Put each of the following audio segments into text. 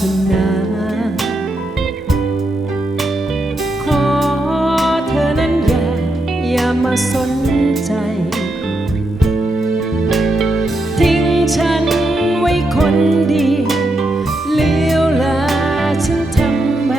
สนาขอเธอนั้นอย่า อย่ามาสนใจ ทิ้งฉันไว้คนเดียวเลี้ยวลาฉันทำไม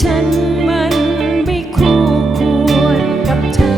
ฉันมันไม่คู่ควรกับเธอ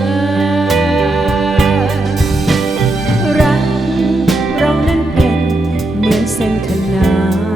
รักเรานั้นเป็นเหมือนเส้นขนาน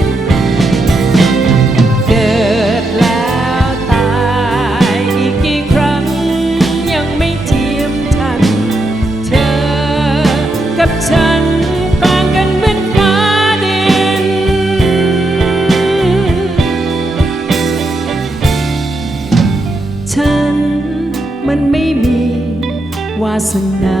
สนา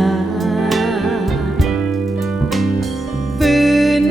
ฝืน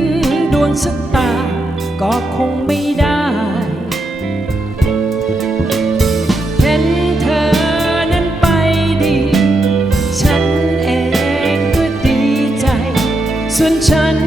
ดวงชะตาก็คงไม่ได้ เห็นเธอนั้นไปดี ฉันเองก็ดีใจ ส่วนฉัน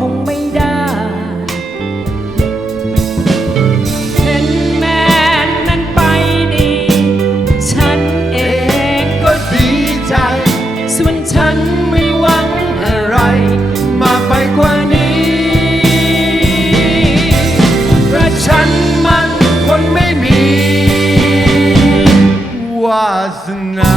คงไม่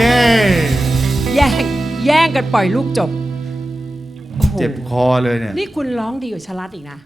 เค แย่งแย่งกันปล่อยลูกจบโอ้โหเจ็บคอเลยเนี่ยนี่คุณร้องดีกว่าชลัดอีกนะ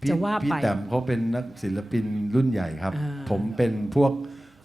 พี่จะว่าพี่ไป แต้มเขาเป็นนักศิลปินรุ่นใหญ่ครับ อ่า ผมเป็นพวก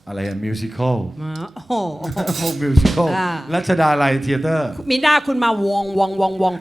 อะไรอะมิวสิควลมาโอ้โห พวกมิวสิควลอ่า รัชดาลัยเทเตอร์มีหน้าคุณมาวองวองวองวอง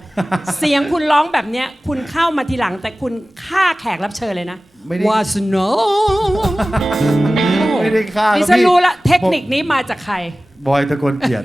เสียงคุณร้องแบบเนี้ย คุณเข้ามาทีหลังแต่คุณฆ่าแขกรับเชิญเลยนะไม่ได้ วาสนาไม่ได้ฆ่าดิครับฉันพี่รู้ละเทคนิคนี้มาจากใคร บอยตะโกนเกลียด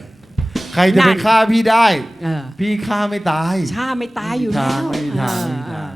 ใครจะนั่ไปนฆ่าพี่ได้ เออพี่ฆ่าไม่ตาย ชาไม่ตายอยู่แล้วไม่มีทางไม่มีทาง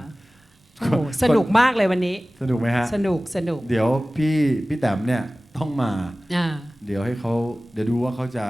เออโอ้โหสนุกมากเลยวันนี้ สนุกไหมฮะ สนุกสนุกเดี๋ยวพี่พี่แต้มเนี่ยต้องมา อ่าเดี๋ยวให้เขาเดี๋ยวดูว่าเขาจะ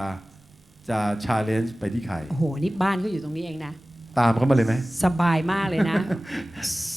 จะชาเลนจ์ไปที่ใคร โอ้โหนี่บ้านก็อยู่ตรงนี้เองนะ ตามเขามาเลยไหม สบายมากเลยนะ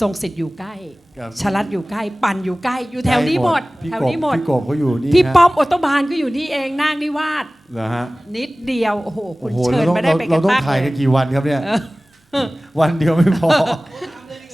ทรงสิทธิ์อยู่ใกล้ครับ ชลัดอยู่ใกล้ ปั่นอยู่ใกล้ อยู่แถวนี้หมด พี่แถวกบนี้หมด พี่กบเขาอยู่นี่พี่ฮะป้อมออโตบานก็อยู่นี่เองนาคนิวาสเหรอฮะนิดเดียว โอ้โห คุโอ้ณโหเชิเราญต้องไม่ได้เราไปกัเรานต้องมากถ่ายเลกันยกี่วันครับเนี่ยเออวันเดียวไม่พอ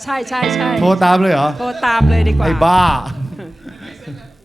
ใช่ใช่ใช่โทรตามเลยเหรอ โทรตามเลยดีกว่า ไอ้บ้า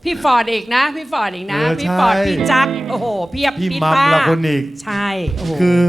พี่ฟอร์ดอีกนะ พี่ฟอร์ดอีกนะ เออพี่ฟอร์ดใช่ พี่จักรโอ้โห เพียบพี่พี่มัมต้าละคนอีก ใช่ โอ้โห คือ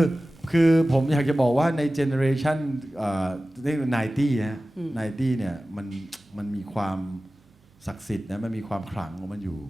คือผมอยากจะบอกว่าในเจเนอเรชันเอ่อนี่ไนตี้ฮะไนตี้เนี่ยมันมันมีความศักดิ์สิทธิ์นะมันมีความขลังของมันอยู่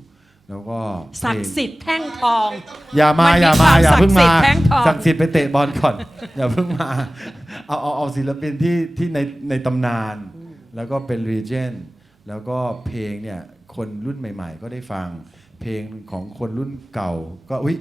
แล้วก็เพลงศักดิ์สิทธิ์แท่งทอง อย่ามามันมีอย่าคมาวามอย่าเพิ่งมาศักดิ์สิทธิ์แท่งทองศักดิ์สิทธิ์ไปเตะบอลก่อนอย่าเพิ่งมาเอาเอาเอาศิลปินที่ที่ในในตำนาน แล้วก็เป็นรีเจนแล้วก็เพลงเนี่ยคนรุ่นใหม่ ๆ ก็ได้ฟังเพลงของคนรุ่นเก่า ก็อุ้ย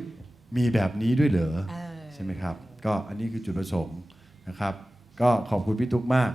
มีแบบนี้ด้วยเหรอเออใช่ไหมครับ ก็อันนี้คือจุดประสงค์นะครับ ก็ขอบคุณพี่ตุ๊กมาก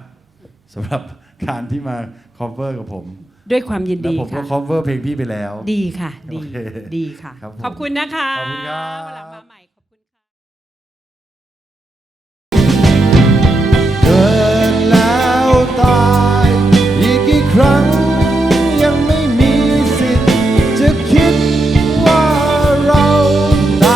สำหรับการที่มา cover กับผมด้วยความยินแล้วดีผมก็ค่ะ cover เพลงพี่ไปแล้ว ดีค่ะ ดี โอเคดีค่ะ ครับผมขอบคุณนะคะขอบคุณครับ วันหลังมาใหม่